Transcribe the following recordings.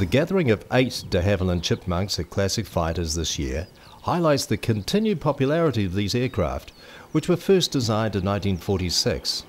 The gathering of eight de Havilland Chipmunks at Classic Fighters this year highlights the continued popularity of these aircraft, which were first designed in 1946.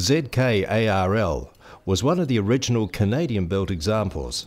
ZK-ARL was one of the original Canadian-built examples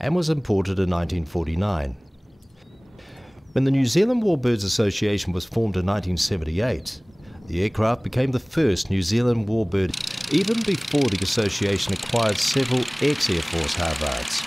and was imported in 1949. When the New Zealand Warbirds Association was formed in 1978, the aircraft became the first New Zealand warbird even before the association acquired several ex-Air Force Harvards.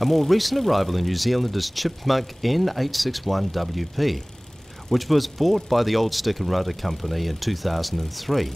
A more recent arrival in New Zealand is Chipmunk N861WP, which was bought by the old Stick and Rudder Company in 2003.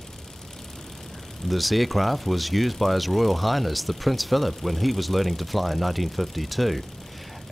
This aircraft was used by His Royal Highness the Prince Philip when he was learning to fly in 1952,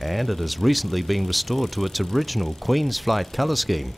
and it has recently been restored to its original Queen's Flight colour scheme.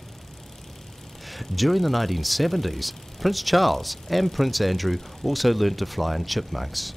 During the 1970s, Prince Charles and Prince Andrew also learned to fly in chipmunks.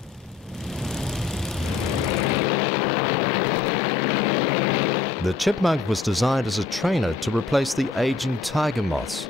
The chipmunk was designed as a trainer to replace the aging tiger moths,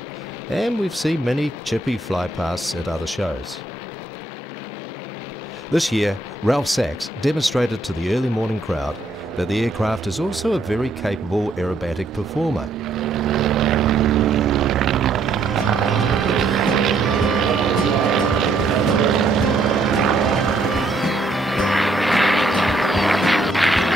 and we've seen many chippy fly pasts at other shows. This year, Ralph Sachs demonstrated to the early morning crowd that the aircraft is also a very capable aerobatic performer.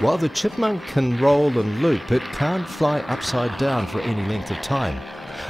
While the chipmunk can roll and loop, it can't fly upside down for any length of time.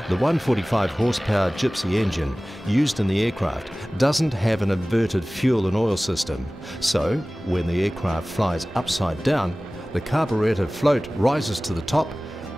The 145 horsepower Gipsy engine used in the aircraft doesn't have an inverted fuel and oil system, so when the aircraft flies upside down, the carburetor float rises to the top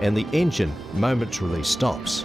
and the engine momentarily stops.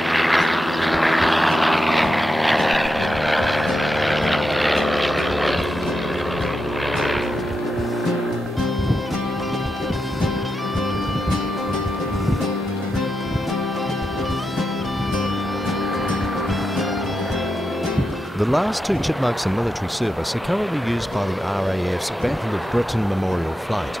The last two chipmunks in military service are currently used by the RAF's Battle of Britain Memorial Flight.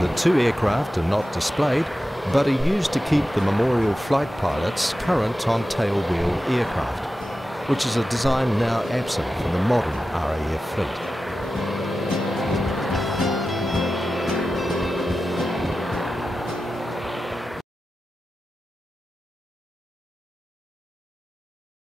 The two aircraft are not displayed, but are used to keep the Memorial Flight pilots current on tailwheel aircraft, which is a design now absent from the modern RAF fleet.